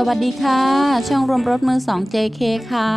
สวัสดีค่ะ ช่องรวมรถมือ 2 JK ค่ะ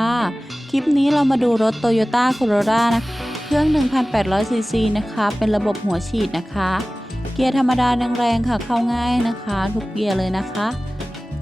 คลิปนี้เรามาดูรถ Toyota Corolla นะเครื่อง 1,800cc นะคะ เป็นระบบหัวฉีดนะคะ เกียร์ธรรมดาแรงๆค่ะ เข้าง่ายนะคะ ทุกเกียร์เลยนะคะ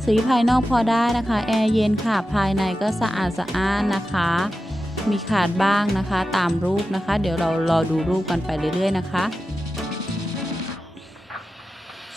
สีภายนอกพอได้นะคะ แอร์เย็นค่ะ ภายในก็สะอาดสะอ้านนะคะ มีขาดบ้างนะคะ ตามรูปนะคะ เดี๋ยวเรารอดูรูปกันไปเรื่อยๆนะคะ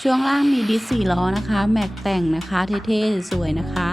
ช่วงล่างมีดิสสี่ล้อนะคะ แม็กแต่งนะคะ เท่ๆสวยๆนะคะ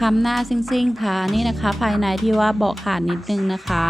คำหน้าซิ่งๆค่ะนี่นะคะ ภายในที่ว่าเบาะขาดนิดนึงนะคะ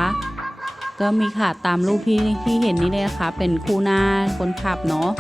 ก็มีขาดตามรูปที่ที่เห็นนี่เลยนะคะ เป็นคู่หน้าคนขับเนาะ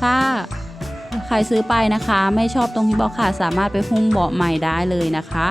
ถ้าใครซื้อไปนะคะ ไม่ชอบตรงที่เบาะขาดสามารถไปหุ้มเบาะใหม่ได้เลยนะคะ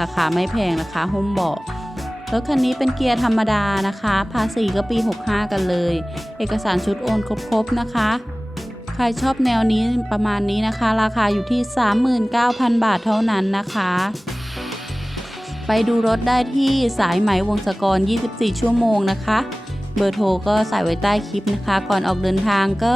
ราคาไม่แพงนะคะ หุ้มเบาะรถคันนี้เป็นเกียร์ธรรมดานะคะ ภาษีก็ปี 65 กันเลย เอกสารชุดโอนครบๆนะคะ ครชอบแนวนี้ประมาณนี้นะคะ ราคาอยู่ที่ 39,000 บาทเท่านั้นนะคะ ไปดูรถได้ที่สายไหมวงศกร 24 ชั่วโมงนะคะเบอร์โทรก็ใส่ไว้ใต้คลิปนะคะ ก่อนออกเดินทางก็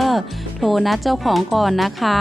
โทรนัดเจ้าของก่อนนะคะ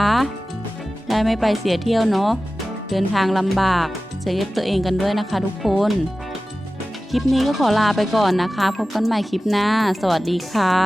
ได้ไม่ไปเสียเที่ยวเนาะเดินทางลำบากเซฟตัวเองกันด้วยนะคะ ทุกคน คลิปนี้ก็ขอลาไปก่อนนะคะ พบกันใหม่คลิปหน้า สวัสดีค่ะ